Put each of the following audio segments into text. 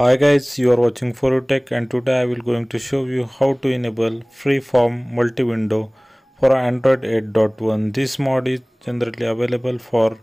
Hi guys, you are watching Tech and today I will going to show you how to enable freeform multi-window for Android 8.1. This mod is generally available for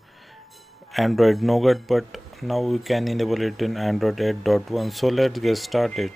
Android Nougat but now we can enable it in Android 8.1. So let's get started.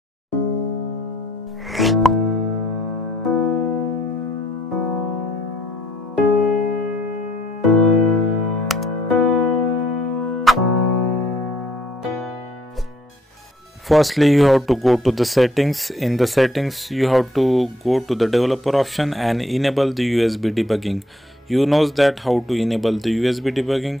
Firstly you have to go to the settings. In the settings you have to go to the developer option and enable the usb debugging. You knows that how to enable the usb debugging.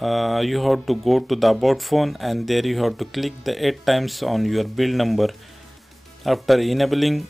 Uh, you have to go to the about phone and there you have to click the 8 times on your build number. After enabling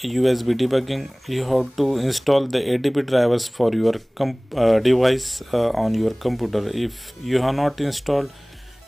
USB debugging you have to install the ADB drivers for your uh, device uh, on your computer. If you have not installed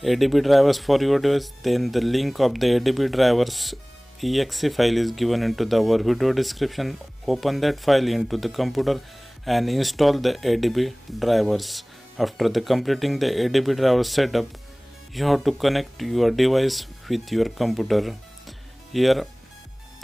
ADB drivers for your device then the link of the ADB drivers exe file is given into the our video description. Open that file into the computer and install the ADB drivers. After the completing the ADB driver setup you have to connect your device with your computer. Here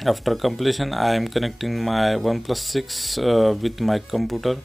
after completion I am connecting my OnePlus 6 uh, with my computer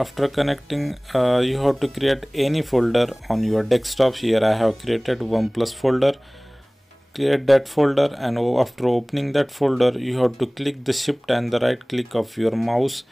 after connecting uh, you have to create any folder on your desktop. Here I have created OnePlus folder. Create that folder and after opening that folder you have to click the shift and the right click of your mouse.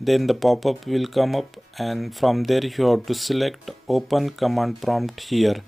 Then the pop-up will come up and from there you have to select open command prompt here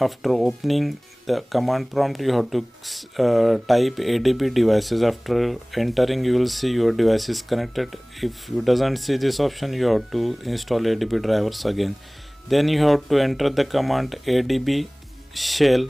after opening the command prompt you have to uh, type adb devices. After entering you will see your device is connected. If you doesn't see this option you have to install adb drivers again. Then you have to enter the command adb shell.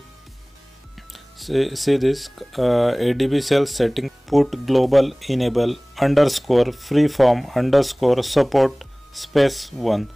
See, see this uh, adb shell setting put global enable underscore freeform underscore support space 1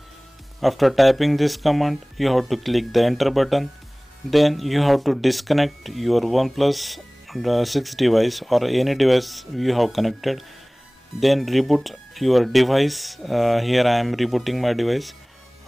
after typing this command you have to click the enter button then you have to disconnect your OnePlus 6 device or any device you have connected. Then reboot your device. Uh, here I am rebooting my device.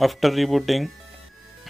After rebooting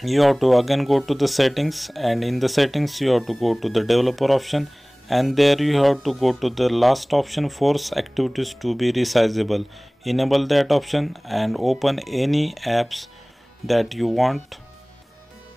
you have to again go to the settings and in the settings you have to go to the developer option and there you have to go to the last option force activities to be resizable. Enable that option and open any apps that you want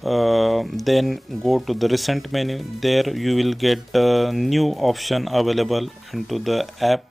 uh, then go to the recent menu. There you will get a new option available into the app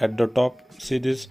at the top. See this?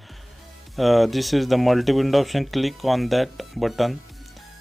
Uh, this is the multi-window option. Click on that button.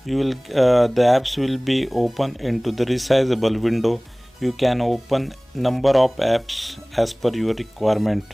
You will uh, the apps will be open into the resizable window. You can open number of apps as per your requirement.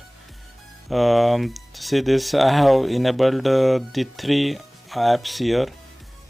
Um, see this? I have enabled uh, the three apps here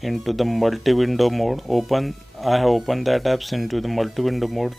into the multi-window mode. Open I have opened that apps into the multi-window mode.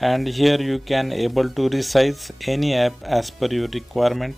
And here you can able to resize any app as per your requirement.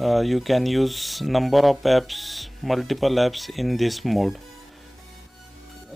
Uh, you can use number of apps multiple apps in this mode.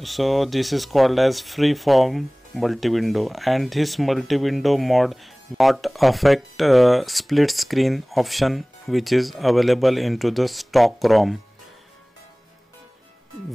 So this is called as freeform multi-window. And this multi-window mode not affect uh, split screen option which is available into the stock ROM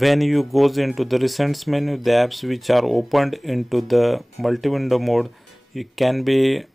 when you goes into the recents menu the apps which are opened into the multi-window mode you can be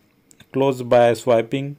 closed by swiping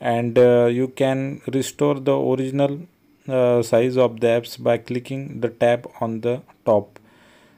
and uh, you can restore the original uh, size of the apps by clicking the tab on the top.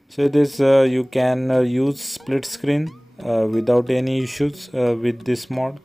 So this uh, you can uh, use split screen uh, without any issues uh, with this mod.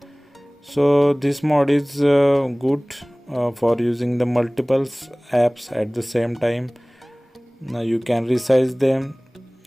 So this mod is good for using the multiples apps at the same time now you can resize them.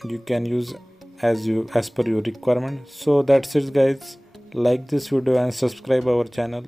You can use as you as per your requirement. So that's it guys. Like this video and subscribe our channel.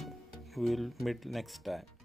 We'll meet next time